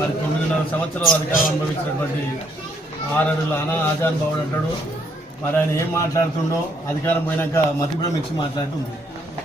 మరి తొమ్మిదిన్నర సంవత్సరాలు అధికారం అనుభవించినటువంటి ఆరడుల అనా ఆజాన్ బాబు అంటాడు. మరి ఆయన ఏం మాట్లాడుతుండో అధికారం పోయినాక మతిభ్రం ఇచ్చి మాట్లాడుతుంది.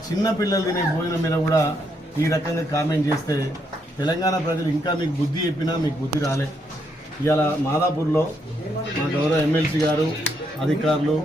చిన్నపిల్లలు తినే భోజనం మీద కూడా ఈ రకంగా కామెంట్ చేస్తే తెలంగాణ ప్రజలు ఇంకా మీకు బుద్ధి చెప్పినా మీకు బుద్ధి రాలే. ఇవాళ మాదాపూర్లో మా గౌరవ ఎమ్మెల్సీ గారు అధికారులు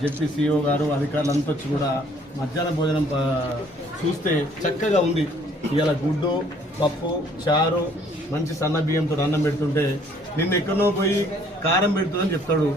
జెడ్పీసీఓ గారు అధికారులు అంతా వచ్చి కూడా మధ్యాహ్న భోజనం ప- చూస్తే చక్కగా ఉంది. ఇవాళ గుడ్డు పప్పు చారు మంచి సన్న బియ్యంతో అన్నం పెడుతుంటే నిన్న ఎక్కడో పోయి కారం పెడుతుందని చెప్తాడు.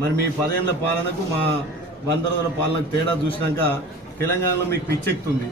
మరి మీ పదేళ్ళ పాలనకు మా వంద రోజుల పాలనకు తేడా చూసినాక తెలంగాణలో మీకు పిచ్చెక్కుతుంది.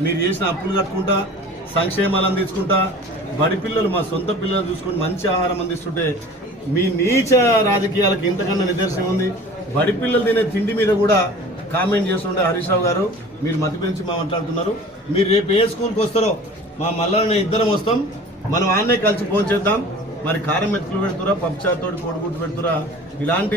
మీరు చేసిన అప్పులు కట్టుకుంటా సంక్షేమాలు అందించుకుంటా బడి పిల్లలు మా సొంత పిల్లలు చూసుకుని మంచి ఆహారం అందిస్తుంటే మీ నీచ రాజకీయాలకు ఇంతకన్నా నిదర్శనం ఉంది. బడి పిల్లలు తినే తిండి మీద కూడా కామెంట్ చేస్తుండే హరీష్ రావు గారు మీరు మతి పెంచి మా మాట్లాడుతున్నారు. మీరు రేపు ఏ స్కూల్కి వస్తారో మా మల్లన్న ఇద్దరం వస్తాం. మనం ఆన్నే కలిసి ఫోన్ చేద్దాం. మరి కారం మెతుకులు పెడుతురా పప్పుచారుతోటి కొడుకుట్టు పెడుతురా ఇలాంటి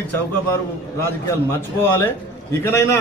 చౌకబారు రాజకీయాలు మర్చిపోవాలి. ఇకనైనా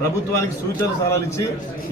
ప్రభుత్వానికి సూచన సలహాలు ఇచ్చి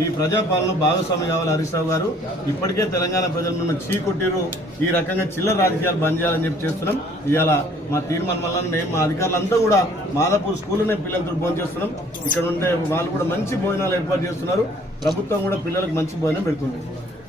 ఈ ప్రజాపాలన భాగస్వామి కావాలి హరీష్ గారు. ఇప్పటికే తెలంగాణ ప్రజలు చీకొట్టిరు ఈ రకంగా చిల్లర రాజకీయాలు బంద్ చేయాలని చెప్పి చేస్తున్నాం. ఇవాళ మా తీర్మానం వల్ల మేము మా అధికారులంతా కూడా మాదాపూర్ స్కూల్లోనే పిల్లలతో భోజనం చేస్తున్నాం. ఇక్కడ ఉండే వాళ్ళు కూడా మంచి భోజనాలు ఏర్పాటు చేస్తున్నారు. ప్రభుత్వం కూడా పిల్లలకు మంచి భోజనం పెడుతుంది.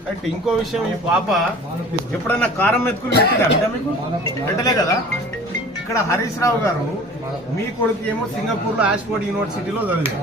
అంటే ఇంకో విషయం ఈ పాప ఎప్పుడన్నా కారం మెతుకులు పెట్టిరా అంటే మీకు? పెట్టలే కదా? ఇక్కడ హరీష్ రావు గారు మీ కొడుకు ఏమో సింగపూర్లో ఆక్స్ఫోర్డ్ యూనివర్సిటీలో చదివి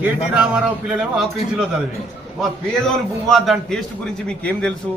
కేటీ రామారావు పిల్లలేమో ఆక్రిజీలో చదివి మా పేదోని బువ్వా దాని టేస్ట్ గురించి మీకేం తెలుసు?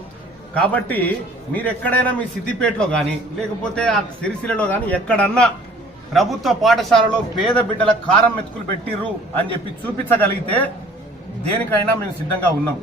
కాబట్టి మీరు ఎక్కడైనా మీ సిద్దిపేటలో కానీ లేకపోతే ఆ సిరిసిలలో కానీ ఎక్కడన్నా ప్రభుత్వ పాఠశాలలో పేద బిడ్డల కారం మెతుకులు పెట్టిర్రు అని చెప్పి చూపించగలిగితే దేనికైనా మేము సిద్ధంగా ఉన్నాం.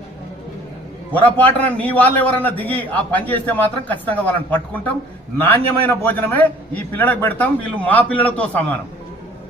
పొరపాటున నీ వాళ్ళు ఎవరన్నా దిగి ఆ పని చేస్తే మాత్రం ఖచ్చితంగా వాళ్ళని పట్టుకుంటాం. నాణ్యమైన భోజనమే ఈ పిల్లలకు పెడతాం. వీళ్ళు మా పిల్లలతో సమానం.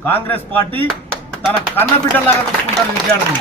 కాంగ్రెస్ పార్టీ తన కన్న బిడ్డలాగా చూసుకుంటారు విద్యార్థులు.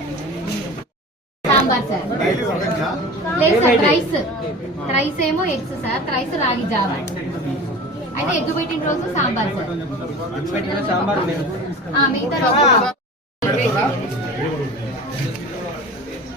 సాంబార్ సార్. లేదు సార్ రైస్. రైస్ ఏమో ఎగ్స్ సార్ రైస్ రాగి జావా. అయితే ఎగ్ పెట్టిన రోజు సాంబార్ సార్. ఆ, మిగతా రోజు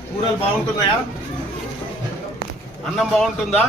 కూరలు బాగుంటున్నాయా? అన్నం బాగుంటుందా?